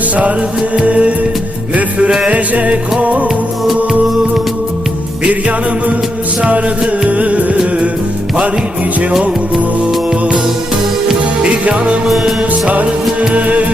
sardı müfreze oldu. Bir yanımı sardı Marici oldu. Bir yanımı sardı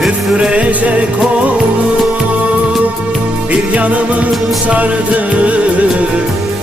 müfreze oldu. Bir yanımı sardı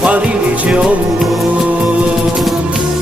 Marici oldu.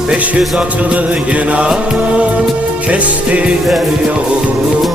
Beş yüz atlı yine kestiler yolu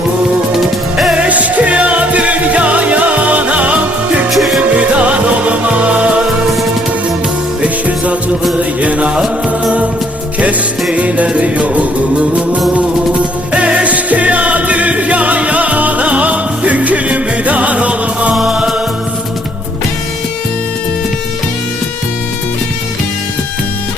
Eşkıya dünyaya hükümdar olmaz. Beş yüz atlı yine kestiler yolu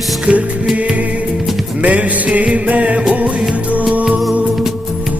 1341 mevsime uydu.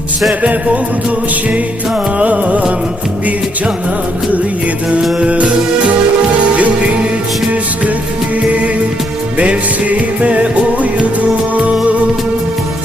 Sebep oldu şeytan bir cana kıydı. Yıl 1341 mevsime uydu.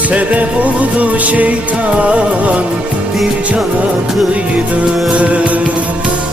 Sebep oldu şeytan bir cana kıydı.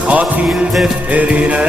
Katil defterine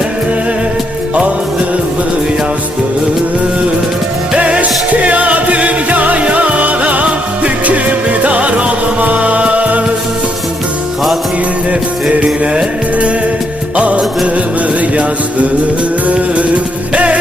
defterine adımı yazdım.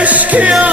Eşkıya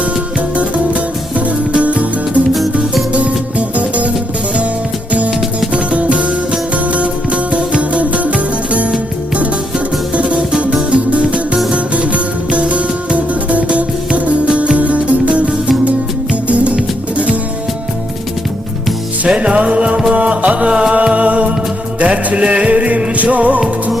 Sen ağlama anam Dertlerim çoktu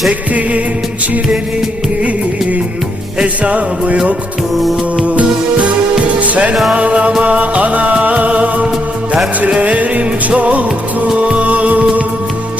Çektiğim çilenin Hesabı yoktu Sen ağlama anam Dertlerim çoktu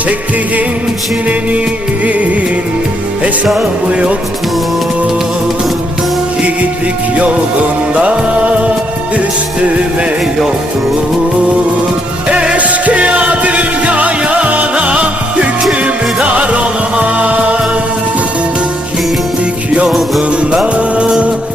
Çektiğim çilenin Hesabı yoktu Yiğitlik yolunda üstüme yoktur. Eşkıya dünyayana hükümdar olmaz. Gittik yolunda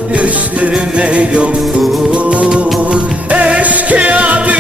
üstüme yoktur. Eşkıya dünyayana